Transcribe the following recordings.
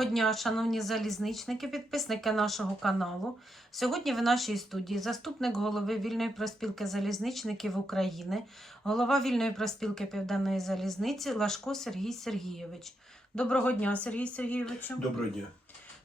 Доброго дня, шановні залізничники, підписники нашого каналу. Сьогодні в нашій студії заступник голови вільної проспілки залізничників України, голова вільної проспілки Південної залізниці Лашко Сергій Сергійович. Доброго дня, Сергій Сергійовичу. Доброго дня.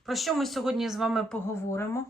Про що ми сьогодні з вами поговоримо?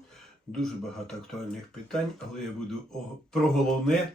Дуже багато актуальних питань, але я буду про головне,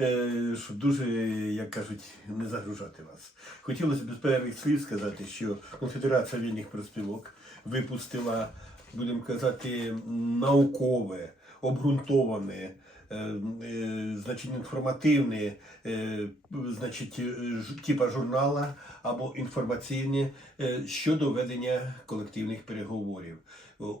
щоб дуже, як кажуть, не загружати вас. Хотілося б з перших слів сказати, що Конфедерація вільних проспілок випустила, будемо казати, наукове, обґрунтоване, е, е, значить, інформативне, е, значить, е, типа журнала або інформаційне е, щодо ведення колективних переговорів. О,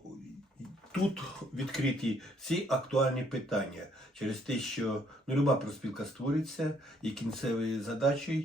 Тут відкриті всі актуальні питання через те, що ну, люба проспілка створюється, і кінцевою задачею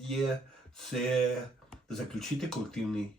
є це заключити колективний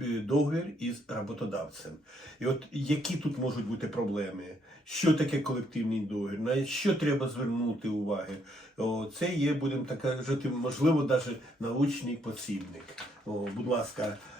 е, договір із роботодавцем. І от які тут можуть бути проблеми? Що таке колективний договір? На що треба звернути уваги? Це є, будемо так кажучи, можливо, навіть научний посібник. О, будь ласка, е,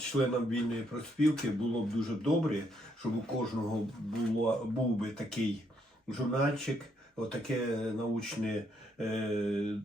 членам вільної проспілки було б дуже добре, щоб у кожного було, був би такий журнальчик, отаке научне, е,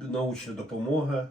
научна допомога.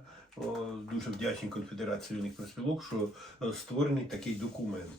Дуже вдячний Конфедерації вільних проспілок, що е, створений такий документ.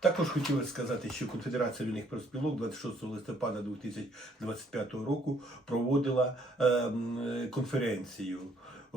Також хотілося сказати, що Конфедерація вільних проспілок 26 листопада 2025 року проводила ем, е, конференцію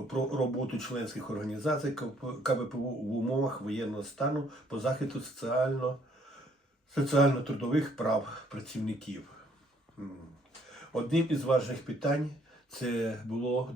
про роботу членських організацій КП- в умовах воєнного стану по захисту соціально, соціально-трудових прав працівників. Одним із важливих питань це було,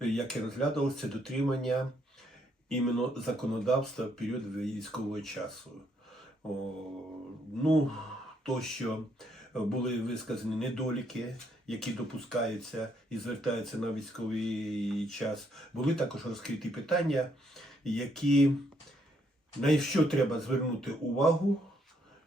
яке розглядалося, це дотримання іменно законодавства в період військового часу. О, ну, то, що були висказані недоліки, які допускаються і звертаються на військовий час, були також розкриті питання, які на що треба звернути увагу,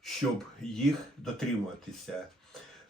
щоб їх дотримуватися.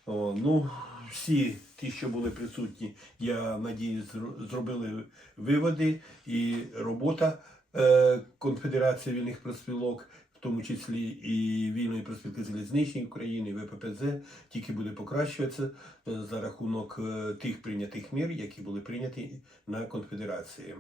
О, ну, всі ті, що були присутні, я надію, зробили виводи і робота е, Конфедерації вільних проспілок, в тому числі і вільної проспілки залізничної України, ВППЗ, тільки буде покращуватися е, за рахунок е, тих прийнятих мір, які були прийняті на конфедерації.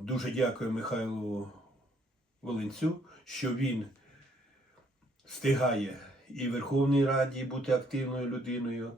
Дуже дякую Михайлу Волинцю, що він встигає і Верховній Раді бути активною людиною,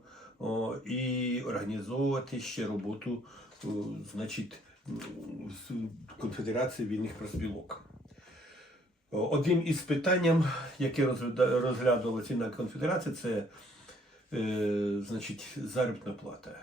і організовувати ще роботу значить, Конфедерації вільних проспілок. Одним із питань, яке розгляда- розглядувалося на конфедерації, це е, значить, заробітна плата.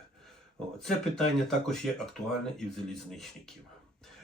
Це питання також є актуальне і в залізничників.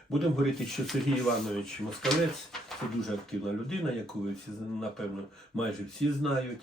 Будемо говорити, що Сергій Іванович Москалець це дуже активна людина, яку ви всі напевно майже всі знають.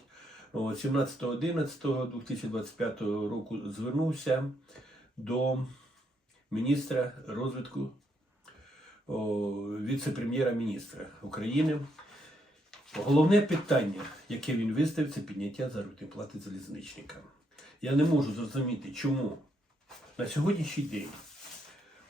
О, 17.11.2025 року звернувся до міністра розвитку віце-прем'єра-міністра України. Головне питання, яке він виставив, це підняття заробітної плати залізничникам. Я не можу зрозуміти, чому на сьогоднішній день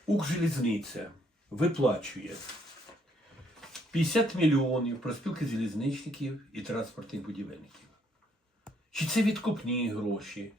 Укрзалізниця виплачує 50 мільйонів проспілки залізничників і транспортних будівельників. Чи це відкупні гроші?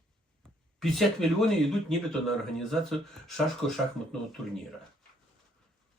50 мільйонів йдуть нібито на організацію шашко-шахматного турніра.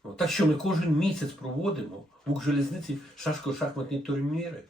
Ну, так що ми кожен місяць проводимо в Укрзалізниці шашко-шахматні турніри,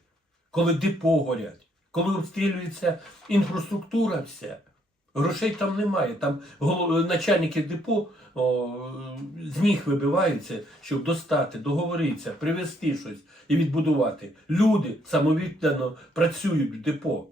коли депо горять, коли обстрілюється інфраструктура вся. Грошей там немає. Там начальники депо о, з ніг вибиваються, щоб достати, договоритися, привезти щось і відбудувати. Люди самовіддано працюють в депо.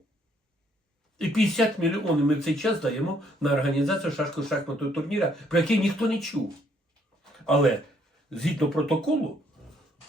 І 50 мільйонів ми в цей час даємо на організацію шашко-шахматного турніра, про який ніхто не чув. Але згідно протоколу,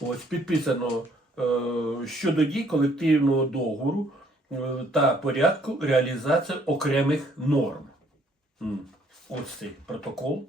ось підписано е, щодо дій колективного договору е, та порядку реалізації окремих норм. Ось цей протокол.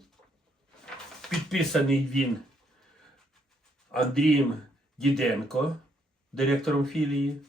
Підписаний він Андрієм Діденко, директором філії.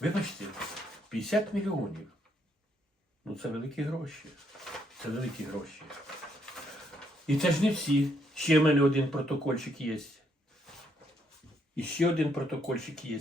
Вибачте, 50 мільйонів. Ну це великі гроші. Це великі гроші. І це ж не всі. Ще в мене один протокольчик є. І ще один протокольчик є,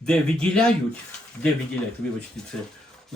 де виділяють, де виділяють, вибачте, це,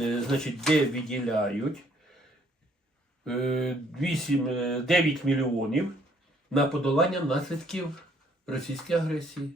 е, значить, де виділяють е, 8, е, 9 мільйонів на подолання наслідків російської агресії.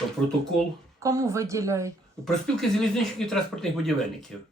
То протокол Кому виділяють? Проспілки залізничних і транспортних будівельників.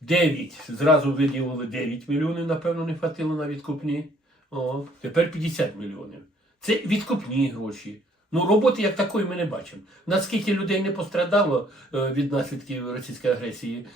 9. Зразу виділили 9 мільйонів, напевно, не хватило на відкупні. О, тепер 50 мільйонів. Це відкупні гроші. Ну, роботи як такої ми не бачимо. Наскільки людей не пострадало е, від наслідків російської агресії,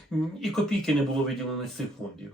і копійки не було виділено з цих фондів.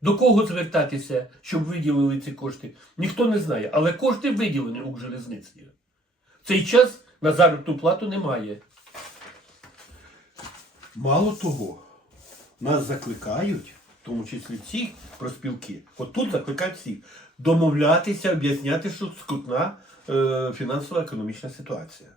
До кого звертатися, щоб виділили ці кошти, ніхто не знає. Але кошти виділені у железниці. В цей час на заробітну плату немає. Мало того, нас закликають, в тому числі ці проспілки, от тут закликають всіх, домовлятися, об'ясняти, що скрутна е, фінансова економічна ситуація.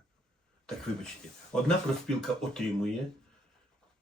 Так вибачте, одна проспілка отримує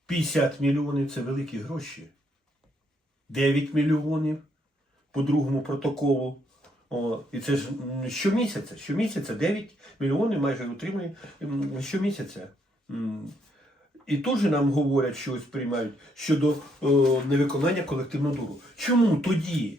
50 мільйонів це великі гроші. 9 мільйонів по другому протоколу. О, і це ж щомісяця, щомісяця 9 мільйонів майже отримує щомісяця. І же нам говорять, що ось приймають щодо о, невиконання колективного договору. Чому тоді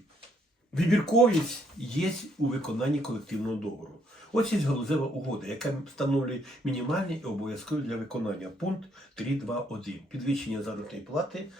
вибірковість є у виконанні колективного договору? Ось є галузева угода, яка встановлює мінімальні і обов'язкові для виконання. Пункт 3.2.1. Підвищення заробітної плати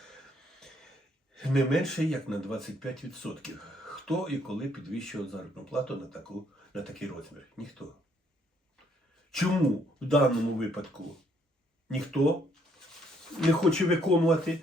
не менше як на 25%. Хто і коли підвищував заробітну плату на, таку, на такий розмір? Ніхто. Чому в даному випадку ніхто не хоче виконувати,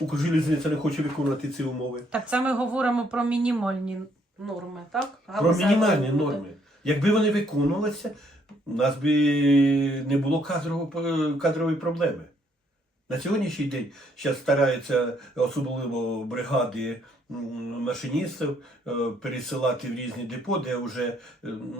Укржелізниця не хоче виконувати ці умови? Так це ми говоримо про мінімальні норми, так? Про мінімальні норми. Якби вони виконувалися, у нас би не було кадрового- кадрової проблеми. На сьогоднішній день зараз стараються, особливо бригади машиністів, е, пересилати в різні депо, де вже, е,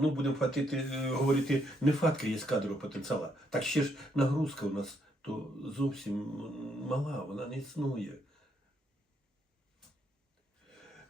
ну, будемо хватити, е, говорити, не факт є кадрового потенціалу. Так ще ж нагрузка у нас то зовсім мала, вона не існує.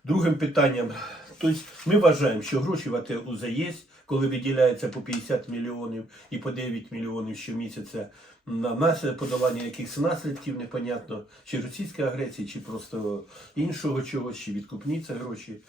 Другим питанням, тобто ми вважаємо, що гроші в АТ УЗ є, коли виділяється по 50 мільйонів і по 9 мільйонів щомісяця на нас подолання якихось наслідків, непонятно, чи російської агресії, чи просто іншого чогось, чи відкупні це гроші.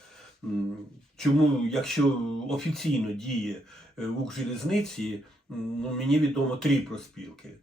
Чому, якщо офіційно діє е, в Укржелізниці, ну, мені відомо три проспілки.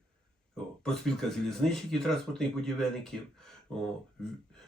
Проспілка залізничників транспортних будівельників,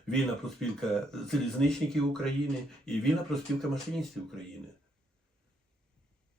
вільна проспілка залізничників України і вільна проспілка машиністів України.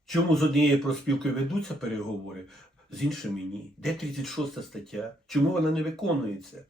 Чому з однією проспілкою ведуться переговори, з іншими ні? Де 36 стаття? Чому вона не виконується?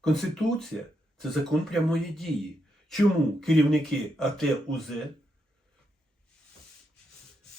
Конституція це закон прямої дії. Чому керівники АТ УЗ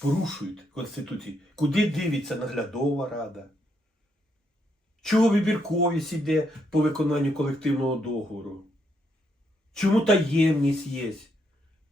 порушують Конституцію? Куди дивиться наглядова рада? Чого вибірковість іде по виконанню колективного договору? Чому таємність є?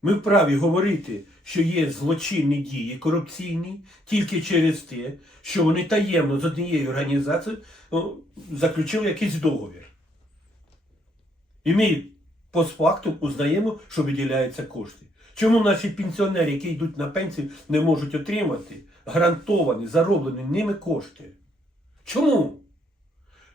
Ми вправі говорити, що є злочинні дії, корупційні, тільки через те, що вони таємно з однією організацією заключили якийсь договір. І ми постфактум узнаємо, що виділяються кошти. Чому наші пенсіонери, які йдуть на пенсію, не можуть отримати гарантовані, зароблені ними кошти? Чому?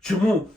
Чому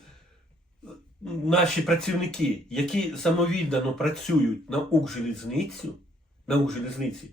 наші працівники, які самовіддано працюють на Укржелізницю, на Укржелізниці,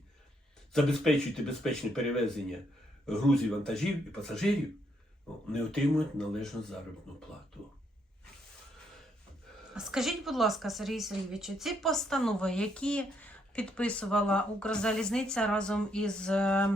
забезпечують безпечне перевезення грузів, вантажів і пасажирів, не отримують належну заробітну плату. Скажіть, будь ласка, Сергій Сергійович, ці постанови, які підписувала Укрзалізниця разом із е,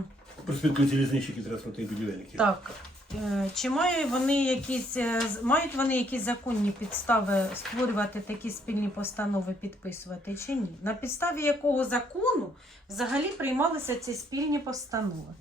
Проспілка залізничних і транспортних будівельників. так. Е, Чи мають вони якісь е, мають вони якісь законні підстави створювати такі спільні постанови, підписувати чи ні? На підставі якого закону взагалі приймалися ці спільні постанови?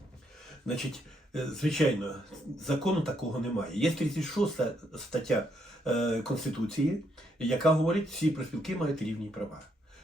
Значить, е, звичайно, закону такого немає. Є 36 стаття Конституції, яка говорить, що всі профспілки мають рівні права.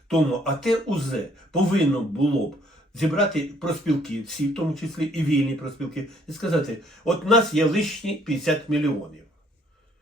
Тому АТ УЗ повинно було б зібрати проспілки, всі, в тому числі і вільні проспілки, і сказати: от нас є лишні 50 мільйонів.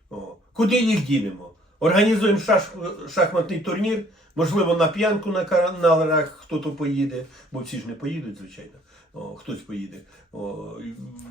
О, куди їх дінемо? Організуємо шаш, шахматний турнір, можливо, на п'янку на каналах хтось поїде, бо всі ж не поїдуть, звичайно. О, хтось поїде. О,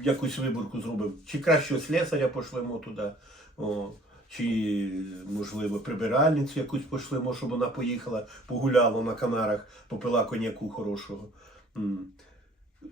якусь виборку зробимо. Чи кращого слесаря пошлемо туди, о, чи, можливо, прибиральницю якусь пошлемо, щоб вона поїхала, погуляла на канарах, попила коньяку хорошого.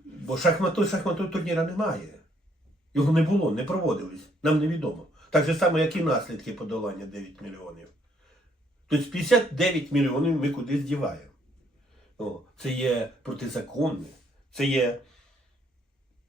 Бо шахмату, шахмату турніра немає. Його не було, не проводились. Нам невідомо. Так же само, як і наслідки подолання 9 мільйонів. Тобто 59 мільйонів ми кудись діваємо. О, це є протизаконне. Це є.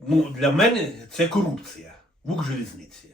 Ну, для мене це корупція в Укржелізниці.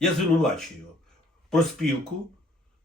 Я звинувачую проспілку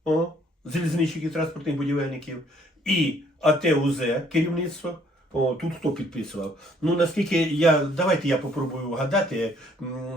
о, залізничників транспортних будівельників і АТУЗ керівництво. О, тут хто підписував? Ну наскільки я. Давайте я попробую вгадати.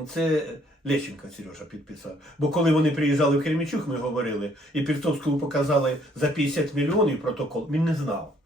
Це Лещенка Сережа підписав. Бо коли вони приїжджали в Кремічук, ми говорили, і Піртовському показали за 50 мільйонів протокол, він не знав.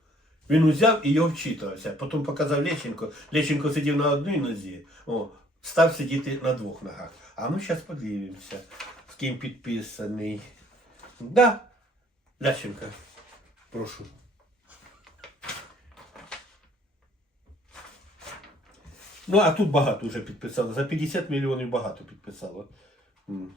Він узяв і його вчитувався. Потім показав Лещенко. Лещенко сидів на одній нозі, о, став сидіти на двох ногах. А ми зараз подивимося, з ким підписаний. Да, Лещенко, прошу. Ну, а тут багато вже підписало. За 50 мільйонів багато підписало. М.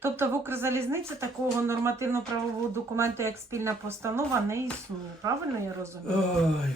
Тобто в Укрзалізниці такого нормативно-правового документу, як спільна постанова, не існує. Правильно я розумію? Ой.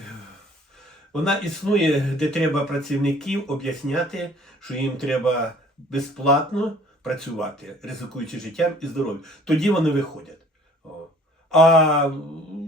Вона існує, де треба працівників об'ясняти, що їм треба безплатно працювати, ризикуючи життям і здоров'ям. Тоді вони виходять. О. А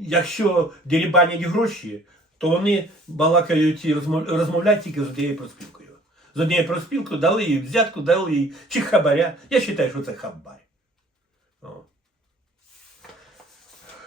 якщо дерібанять гроші, то вони балакають і розмовляють тільки з однією проспілкою. З однією проспілкою дали їй взятку, дали їй чи хабаря. Я вважаю, що це хабар.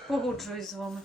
Погоджуюсь з вами.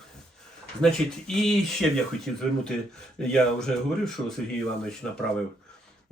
Значить, і ще б я хотів звернути, я вже говорив, що Сергій Іванович направив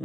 е,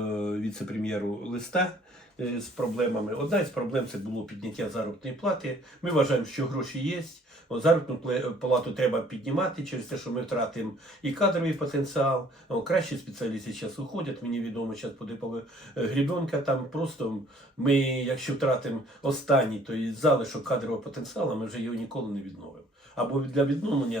віце-прем'єру листа е, з проблемами. Одна із проблем це було підняття заробітної плати. Ми вважаємо, що гроші є. О, Заробітну плату треба піднімати через те, що ми втратимо і кадровий потенціал. О, Кращі спеціалісти зараз уходять. Мені відомо, зараз буде Грібенка. Там просто ми, якщо втратимо останній той залишок кадрового потенціалу, ми вже його ніколи не відновимо. Або для відновлення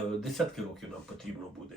десятки років нам потрібно буде.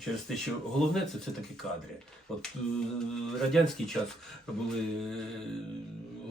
Через те, що головне це все-таки кадри. От е, радянський час були е,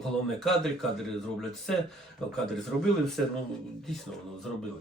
головне кадри, кадри зроблять все, ну, кадри зробили все, ну дійсно воно зробили.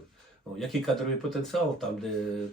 Який кадровий потенціал, там, де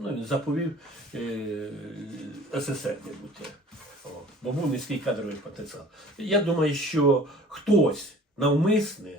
ну, заповів е, СССР, не. Бо був низький кадровий потенціал. Я думаю, що хтось навмисне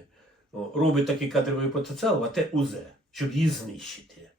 о, робить такий кадровий потенціал, а те УЗ, щоб її знищити.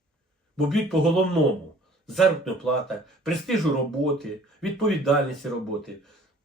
Бо б'ють по головному заробітна плата, престижу роботи, відповідальності роботи.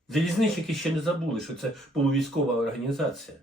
Залізничники ще не забули, що це полувійськова організація.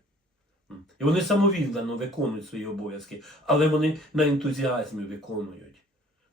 І вони самовіддано виконують свої обов'язки, але вони на ентузіазмі виконують.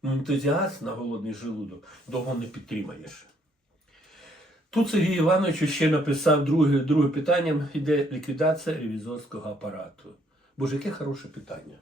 Ну, ентузіазм на голодний желудок довго не підтримаєш. Тут Сергій Іванович ще написав друге, друге питання, іде ліквідація ревізорського апарату. Боже, яке хороше питання.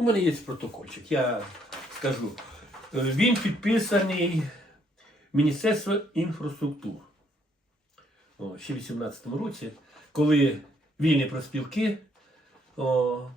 У мене є протокольчик, я скажу. Е, Він підписаний Міністерством інфраструктури. О, ще в 18-му році, коли вільні проспілки о,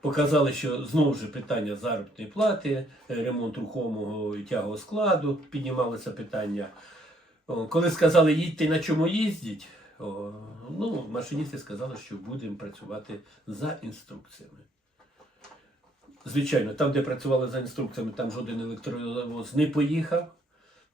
показали, що знову ж питання заробітної плати, е, ремонт рухомого і тягового складу, піднімалося питання. О, коли сказали, їдьте на чому їздять, о, ну, машиністи сказали, що будемо працювати за інструкціями. Звичайно, там, де працювали за інструкціями, там жоден електровоз не поїхав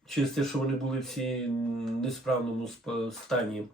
через те, що вони були всі в несправному стані.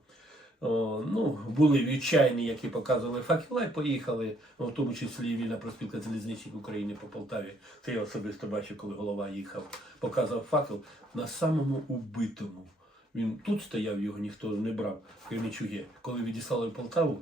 Ну, були відчайні, які показували факела і поїхали, в тому числі і вільна проспілка залізничник України по Полтаві. Це я особисто бачив, коли голова їхав, показав факел на самому убитому. Він тут стояв, його ніхто не брав, Кремічуге. Коли відіслали в Полтаву,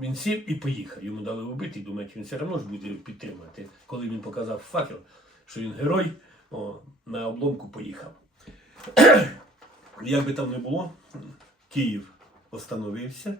він сів і поїхав. Йому дали вбити, думають, він все одно ж буде підтримати. Коли він показав факел, що він герой, о, на обломку поїхав. Як би там не було, Київ остановився.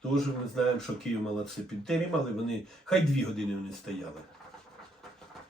Тож ми знаємо, що Київ молодці підтримали, вони хай дві години вони стояли.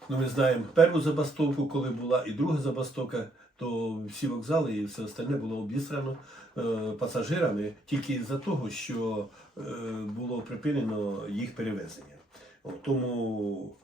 Ну, ми знаємо першу забастовку, коли була, і друга забастовка, то всі вокзали і все остальне було обісрано е, пасажирами тільки із-за того, що е, було припинено їх перевезення. Тому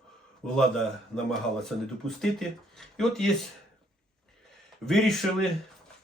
влада намагалася не допустити. І от є, вирішили,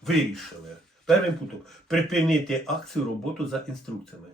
вирішили першим пунктом припинити акцію роботу за інструкціями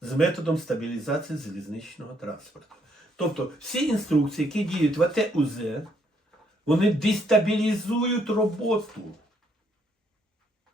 з методом стабілізації залізничного транспорту. Тобто всі інструкції, які діють в АТУЗ, вони дестабілізують роботу.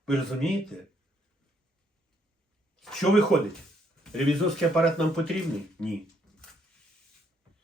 Ви розумієте? Що виходить? Ревізорський апарат нам потрібний? Ні.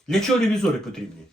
Для чого ревізори потрібні?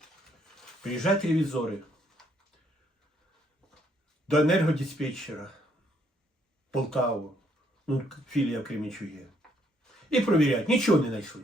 Приїжджають ревізори до енергодиспетчера, Полтаву, ну, філія в Кременчугі. І провіряють, нічого не знайшли.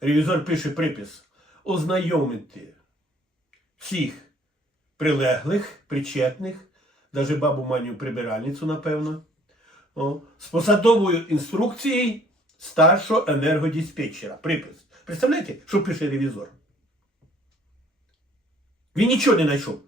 Ревізор пише припис ознайомити всіх прилеглих, причетних, навіть бабу маню прибиральницю, напевно, о, з посадовою інструкцією старшого енергодиспетчера. Припис. Представляєте, що пише ревізор? Він нічого не знайшов.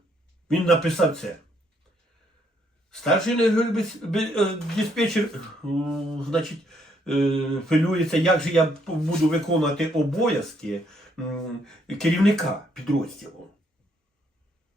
Він написав це. Старший енергодиспетчер, значить, е, хвилюється, як же я буду виконувати обов'язки керівника підрозділу.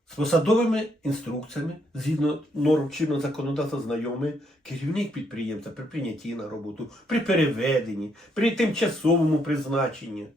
З посадовими інструкціями, згідно норм чинного законодавства знайомий, керівник підприємця при прийнятті на роботу, при переведенні, при тимчасовому призначенні.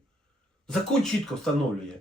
Закон чітко встановлює,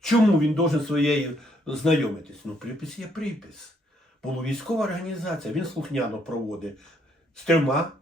чому він должен своєю знайомитись. Ну, припис є припис. Полувійськова організація, він слухняно проводить з трьома,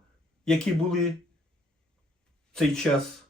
які були в цей час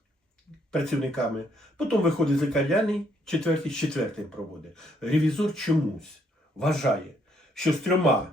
працівниками. Потім виходить закаляний, четвертий з четвертим проводить. Ревізор чомусь вважає, що з трьома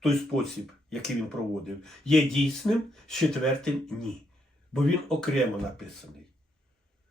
той спосіб, який він проводив, є дійсним, з четвертим ні. Бо він окремо написаний.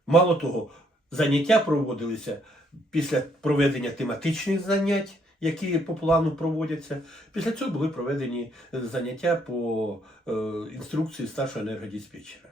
Мало того, заняття проводилися після проведення тематичних занять, які по плану проводяться. Після цього були проведені заняття по е, інструкції старшого енергодиспетчера.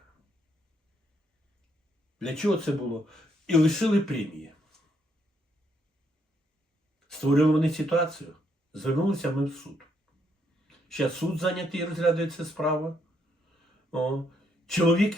Для чого це було? І лишили премії. Створили вони ситуацію. Звернулися ми в суд. Зараз суд зайнятий розглядає цю справу. О. Чоловік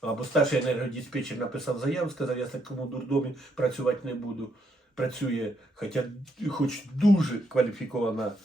або старший енергодиспетчер написав заяву, сказав, я в такому дурдомі працювати не буду. Працює, хоча хоч дуже кваліфікована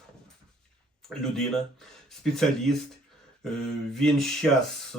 людина, спеціаліст. Е, Він зараз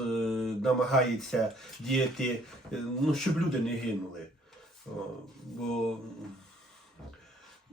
намагається діяти, е, ну, щоб люди не гинули. Бо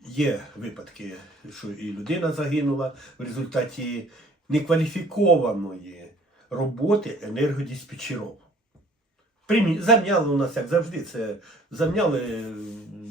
є випадки, що і людина загинула в результаті некваліфікованої роботи енергодиспетчерів. Примі... Замняли у нас, як завжди, це замняли, е,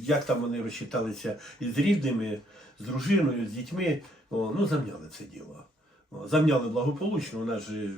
як там вони розчиталися із рідними, з дружиною, з дітьми. О, ну, замняли це діло. О, Замняли благополучно, у нас же е,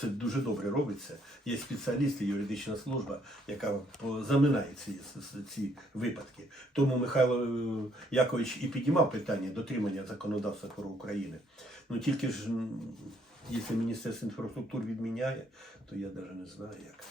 це дуже добре робиться. Є спеціалісти, юридична служба, яка заминає ці, ці випадки. Тому Михайло е, Якович і піднімав питання дотримання законодавства про України. Ну тільки ж, якщо Міністерство інфраструктури відміняє, то я навіть не знаю як.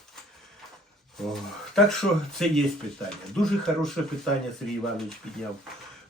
О, так що це є питання. Дуже хороше питання Сергій Іванович підняв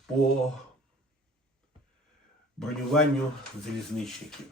по бронюванню залізничників.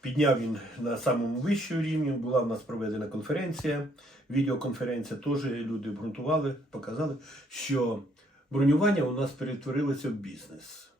Підняв він на самому вищому рівні. Була в нас проведена конференція. Відеоконференція теж люди обґрунтували, показали, що бронювання у нас перетворилося в бізнес.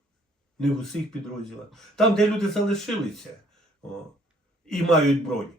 Не в усіх підрозділах. Там, де люди залишилися о, і мають бронь,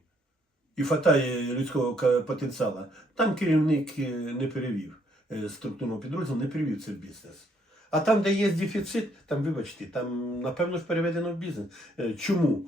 і хватає людського потенціалу, там керівник е, не перевів е, структурного підрозділу, не перевів це в бізнес. А там, де є дефіцит, там, вибачте, там, напевно ж переведено в бізнес. Е, Чому?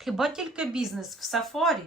Хіба тільки бізнес в сафарі,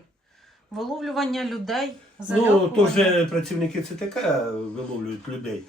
виловлювання людей, Ну, то вже працівники ЦТК виловлюють людей,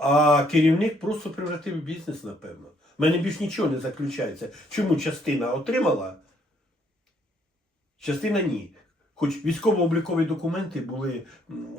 а керівник просто превратив бізнес, напевно. У мене більш нічого не заключається. Чому частина отримала, частина ні. Хоч військово-облікові документи були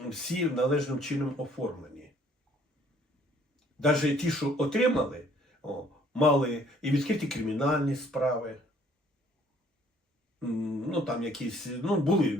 всі належним чином оформлені. Навіть ті, що отримали, о, мали і відкриті кримінальні справи. Ну, там якісь, ну, були,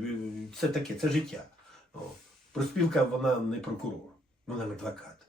це таке, це життя. О. Проспілка, вона не прокурор, вона не адвокат.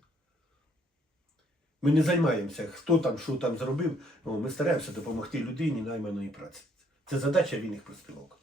Ми не займаємося, хто там, що там зробив. Ну, ми стараємося допомогти людині найманої праці. Це задача вільних профспілок.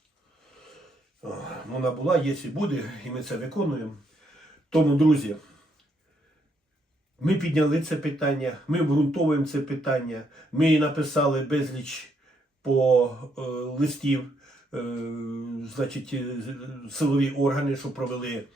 О, Вона була, є і буде, і ми це виконуємо. Тому, друзі, ми підняли це питання, ми обґрунтовуємо це питання, ми написали безліч по е, листів, е, значить, е, силові органи, що провели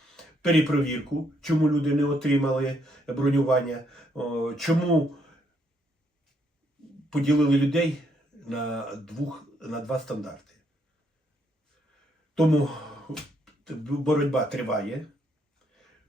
перепровірку, чому люди не отримали бронювання, о, чому поділили людей на, двох, на два стандарти. Тому боротьба триває.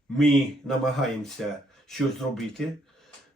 Ми намагаємося щось зробити,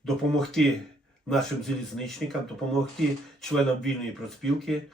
допомогти нашим залізничникам, допомогти членам вільної проспілки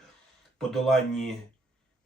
подоланні,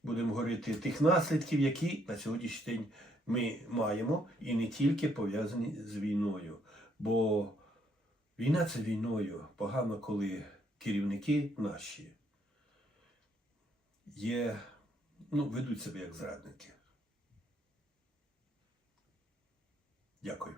будемо говорити, тих наслідків, які на сьогоднішній день ми маємо, і не тільки пов'язані з війною. Бо війна це війною. Погано, коли керівники наші є, ну, ведуть себе як зрадники. Дякую.